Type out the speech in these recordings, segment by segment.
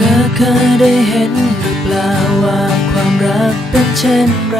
ธอเคยได้เห็นหรือเปล่าว่าความรักเป็นเช่นไร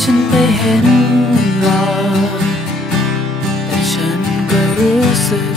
ฉันไม่เห็นหรอกแต่ฉันก็รู้สึก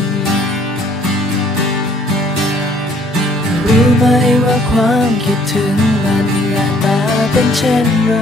รู้ไหมว่าความคิดถึงมันหน้าตาเป็นเช่นไร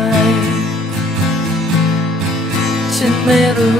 ฉันไม่รู้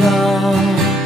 หรอก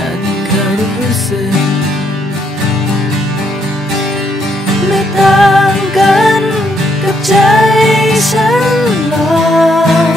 ฉันเคยรู้สึก ไม่ต่างกันกับใจฉันหรอก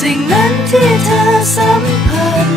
สิ่งนั้นที่เธอสัมผัส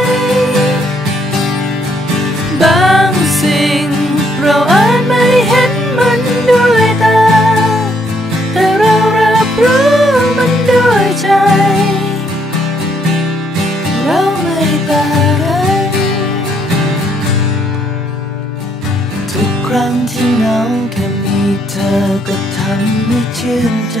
ธอก็ทำให้ชื่นใจ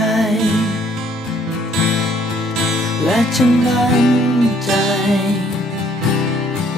และฉันมั่นใจ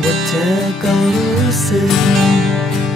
ว่าเธอก็รู้สึก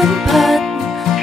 สัมผัส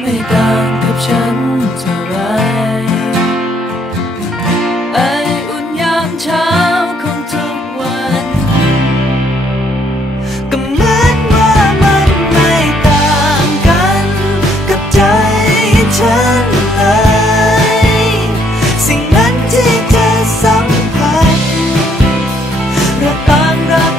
ไม่ต่างกับฉัน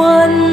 我。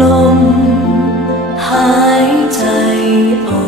ลมหายใจออ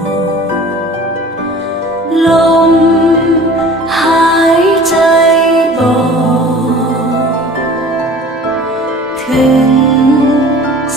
กลมหายใจบอถึง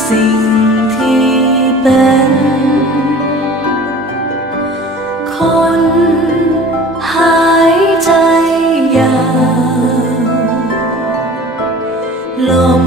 สิ่งที่เป็น คนหายใจยาวลม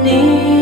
你。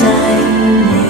在你